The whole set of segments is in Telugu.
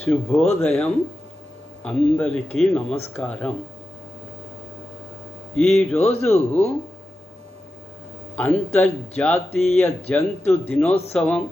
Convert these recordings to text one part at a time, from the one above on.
శుభోదయం అందరికీ నమస్కారం. ఈరోజు అంతర్జాతీయ జంతు దినోత్సవం.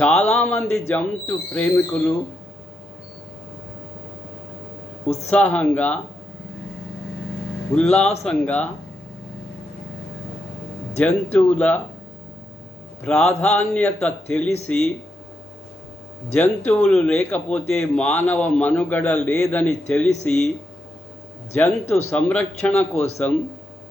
చాలామంది జంతు ప్రేమికులు ఉత్సాహంగా ఉల్లాసంగా జంతువుల ప్రాధాన్యత తెలిసి జంతువులు లేకపోతే మానవ మనుగడ లేదని తెలిసి జంతు సంరక్షణ కోసం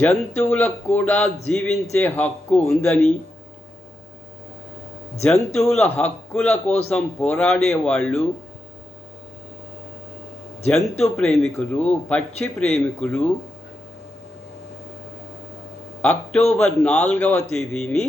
జంతువులకు కూడా జీవించే హక్కు ఉందని జంతువుల హక్కుల కోసం పోరాడే వాళ్ళు జంతు ప్రేమికులు పక్షి ప్రేమికులు అక్టోబర్ నాలుగవ తేదీని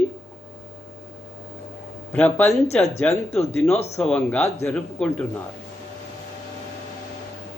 ప్రపంచ జంతు దినోత్సవంగా జరుపుకుంటున్నారు.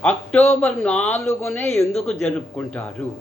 అక్టోబర్ నాలుగునే ఎందుకు జరుపుకుంటారు?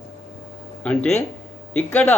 అంటే ఇక్కడ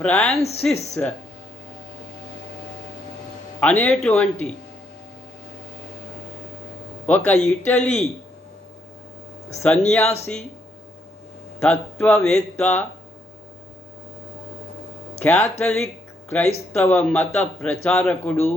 ఫ్రాన్సిస్ అనేటువంటి ఒక ఇటలీ సన్యాసి తత్వవేత్త క్యాథలిక్ క్రైస్తవ మత ప్రచారకుడు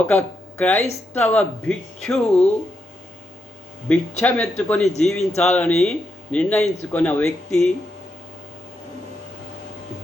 ఒక క్రైస్తవ భిక్షువు భిక్షమెత్తుకొని జీవించాలని నిర్ణయించుకున్న వ్యక్తి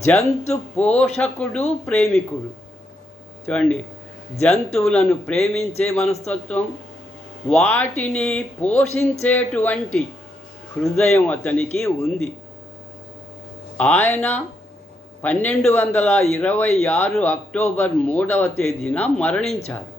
జంతు పోషకుడు ప్రేమికుడు. చూడండి జంతువులను ప్రేమించే మనస్తత్వం వాటిని పోషించేటువంటి హృదయం అతనికి ఉంది. ఆయన పన్నెండు వందల ఇరవై ఆరు అక్టోబర్ మూడవ తేదీన మరణించారు.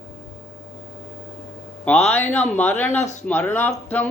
ఆయన మరణ స్మరణార్థం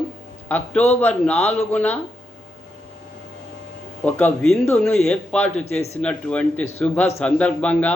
అక్టోబర్ నాలుగున ఒక విందును ఏర్పాటు చేసినటువంటి శుభ సందర్భంగా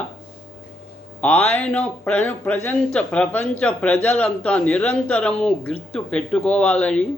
ఆయన ప్ర ప్రపంచ ప్రపంచ ప్రజలంతా నిరంతరము గుర్తు పెట్టుకోవాలని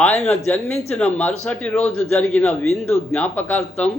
ఆయన జన్మించిన మరుసటి రోజు జరిగిన విందు జ్ఞాపకార్థం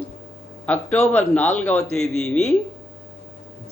అక్టోబర్ నాలుగవ తేదీని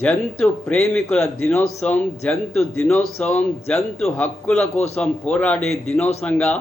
జంతు ప్రేమికుల దినోత్సవం జంతు దినోత్సవం జంతు హక్కుల కోసం పోరాడే దినోత్సవంగా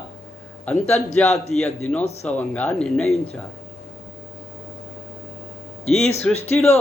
అంతర్జాతీయ దినోత్సవంగా నిర్ణయించారు. ఈ సృష్టిలో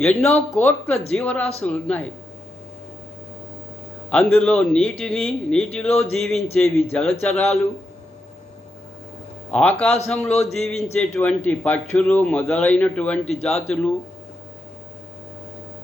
ఎన్నో కోట్ల జీవరాశులు ఉన్నాయి. అందులో నీటిని నీటిలో జీవించేవి జలచరాలు ఆకాశంలో జీవించేటువంటి పక్షులు మొదలైనటువంటి జాతులు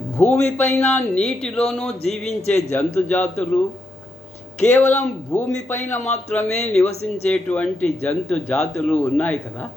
భూమిపైన నీటిలోనూ జీవించే జంతు జాతులు కేవలం భూమిపైన మాత్రమే నివసించేటువంటి జంతు జాతులు ఉన్నాయి కదా.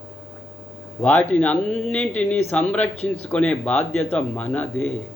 వాటిని అన్నింటినీ సంరక్షించుకునే బాధ్యత మనదే.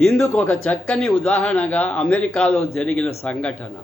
ఇందుకు ఒక చక్కని ఉదాహరణగా అమెరికాలో జరిగిన సంఘటన.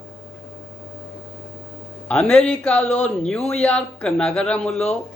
అమెరికాలో న్యూయార్క్ నగరములో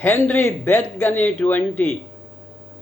హెన్రీ బెర్గ్ అనేటువంటి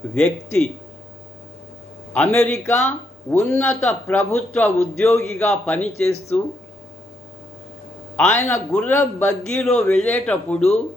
వ్యక్తి అమెరికా ఉన్నత ప్రభుత్వ ఉద్యోగిగా పనిచేస్తూ ఆయన గుర్ర బగ్గీలో వెళ్ళేటప్పుడు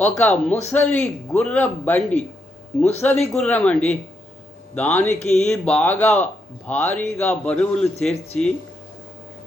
ఒక ముసలి గుర్ర బండి ముసలి గుర్రం అండి దానికి బాగా భారీగా బరువులు చేర్చి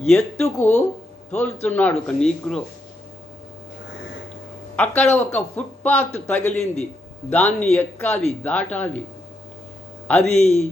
ఎత్తుకు తోలుతున్నాడు ఒక నీగ్రో అక్కడ ఒక ఫుట్పాత్ తగిలింది. దాన్ని ఎక్కాలి దాటాలి. అది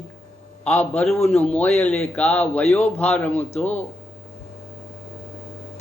ఆ బరువును మోయలేక వయోభారముతో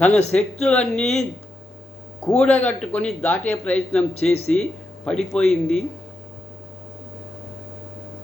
తన శక్తులన్నీ కూడగట్టుకొని దాటే ప్రయత్నం చేసి పడిపోయింది.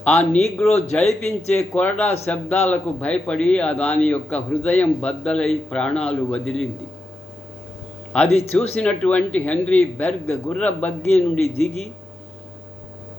ఆ నీగ్రో జడిపించే కొరడా శబ్దాలకు భయపడి ఆ దాని యొక్క హృదయం బద్దలై ప్రాణాలు వదిలింది. అది చూసినటువంటి హెన్రీ బెర్గ్ గుర్ర బగ్గి నుండి దిగి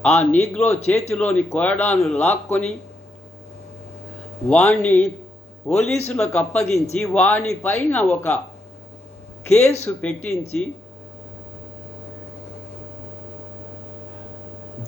ఆ నీగ్రో చేతిలోని కొరడాను లాక్కొని వాణ్ణి పోలీసులకు అప్పగించి వాణిపైన ఒక కేసు పెట్టించి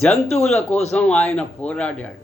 జంతువుల కోసం ఆయన పోరాడాడు.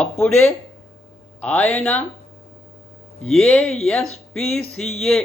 అప్పుడే ఆయన ఏఎస్పిసిఏ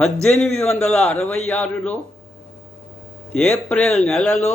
పద్దెనిమిది వందల అరవై ఆరులో ఏప్రిల్ నెలలో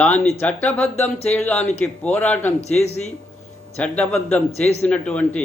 దాన్ని చట్టబద్ధం చేయడానికి పోరాటం చేసి చట్టబద్ధం చేసినటువంటి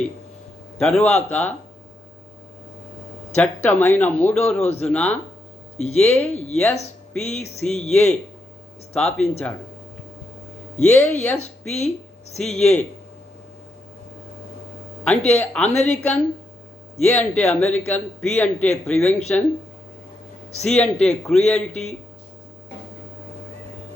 తరువాత చట్టమైన మూడో రోజున ఏఎస్పిసిఏ స్థాపించాడు. ఏఎస్పిసిఏ అంటే అమెరికన్ ఏ అంటే అమెరికన్ పి అంటే ప్రివెన్షన్ సి అంటే cruelty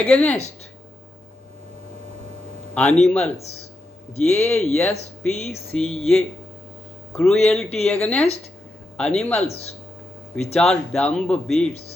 against animals. ASPCA cruelty against animals. Which are dumb beasts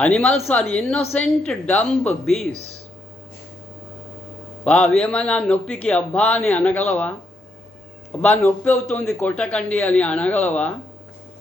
animals are innocent dumb beasts అవేమైనా నొప్పికి అబ్బా అని అనగలవా? అబ్బా నొప్పి అవుతుంది కొట్టకండి అని అనగలవా?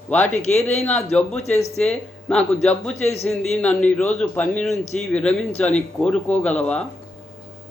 వాటికి ఏదైనా జబ్బు చేస్తే నాకు జబ్బు చేసింది నన్ను ఈరోజు పని నుంచి విరమించని కోరుకోగలవా?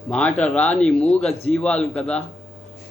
మాట రాని మూగ జీవాలు కదా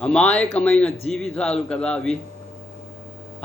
అమాయకమైన జీవితాలు కదా అవి.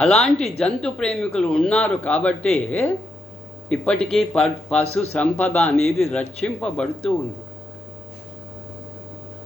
అలాంటి జంతు ప్రేమికులు ఉన్నారు కాబట్టే ఇప్పటికీ ప పశు సంపద అనేది రక్షింపబడుతూ ఉంది.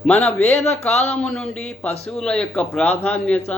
మన వేద కాలము నుండి పశువుల యొక్క ప్రాధాన్యత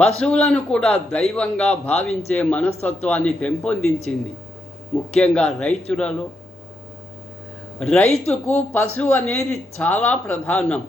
పశువులను కూడా దైవంగా భావించే మనస్తత్వాన్ని పెంపొందించింది ముఖ్యంగా రైతులలో. రైతుకు పశువు అనేది చాలా ప్రధానం.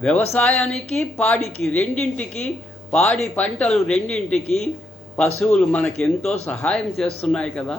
వ్యవసాయానికి పాడికి రెండింటికి పాడి పంటలు రెండింటికి పశువులు మనకెంతో సహాయం చేస్తున్నాయి కదా.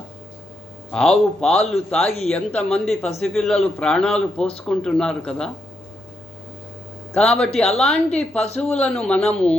ఆవు పాలు తాగి ఎంతమంది పసిపిల్లలు ప్రాణాలు పోసుకుంటున్నారు కదా. కాబట్టి అలాంటి పశువులను మనము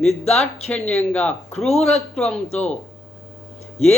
నిర్దాక్షిణ్యంగా క్రూరత్వంతో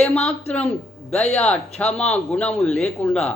ఏమాత్రం దయ క్షమ గుణము లేకుండా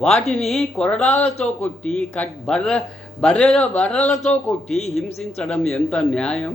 వాటిని కొరడాలతో కొట్టి కట్ బర్ర బర్రెల బర్రెలతో కొట్టి హింసించడం ఎంత న్యాయం?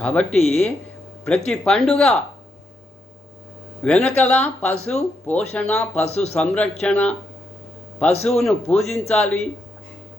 కాబట్టి ప్రతి పండుగ వెనకల పశు పోషణ పశు సంరక్షణ పశువును పూజించాలి.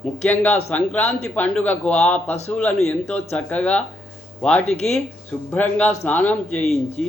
ముఖ్యంగా సంక్రాంతి పండుగకు ఆ పశువులను ఎంతో చక్కగా వాటికి శుభ్రంగా స్నానం చేయించి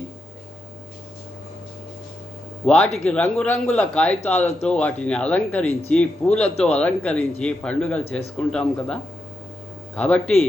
వాటికి రంగురంగుల కాగితాలతో వాటిని అలంకరించి పూలతో అలంకరించి పండుగలు చేసుకుంటాం కదా. కాబట్టి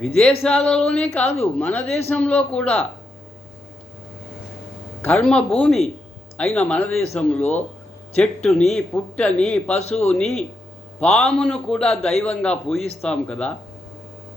విదేశాలలోనే కాదు మన దేశంలో కూడా. కర్మభూమి అయిన మన దేశంలో చెట్టుని పుట్టని పశువుని పామును కూడా దైవంగా పూజిస్తాం కదా.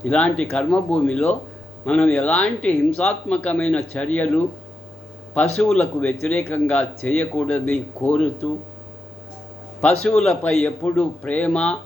ఇలాంటి కర్మభూమిలో మనం ఎలాంటి హింసాత్మకమైన చర్యలు పశువులకు వ్యతిరేకంగా చేయకూడదని కోరుతూ పశువులపై ఎప్పుడూ ప్రేమ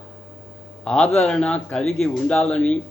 ఆదరణ కలిగి ఉండాలని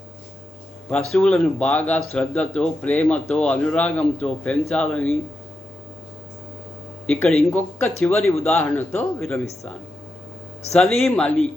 పశువులను బాగా శ్రద్ధతో ప్రేమతో అనురాగంతో పెంచాలని ఇక్కడ ఇంకొక చివరి ఉదాహరణతో విరమిస్తాను. సలీం అలీ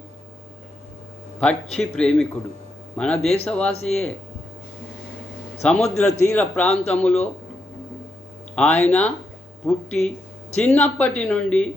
పక్షి ప్రేమికుడు మన దేశవాసియే. సముద్ర తీర ప్రాంతములో ఆయన పుట్టి చిన్నప్పటి నుండి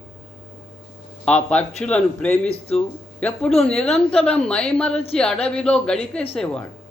ఆ పక్షులను ప్రేమిస్తూ ఎప్పుడూ నిరంతరం మైమరచి అడవిలో గడిపేసేవాడు.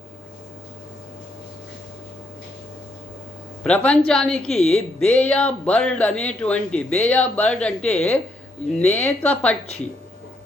ప్రపంచానికి బేయా బర్డ్ అనేటువంటి బేయా బర్డ్ అంటే నేత పక్షి.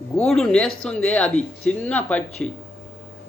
గూడు నేస్తుందే అది చిన్న పక్షి.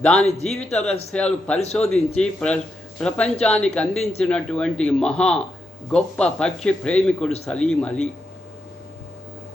దాని జీవిత రహస్యాలు పరిశోధించి ప్ర ప్రపంచానికి అందించినటువంటి మహా గొప్ప పక్షి ప్రేమికుడు సలీం అలీ.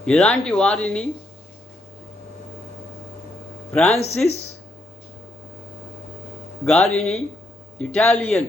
ఇలాంటి వారిని ఫ్రాన్సిస్ గారిని ఇటాలియన్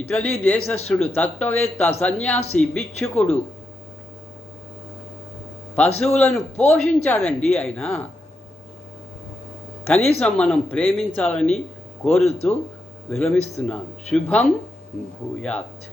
ఇటలీ దేశస్థుడు తత్వవేత్త సన్యాసి భిక్షుకుడు. పశువులను పోషించాడండి ఆయన. కనీసం మనం ప్రేమించాలని కోరుతూ విరమిస్తున్నాను శుభం భూయాత్.